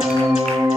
Música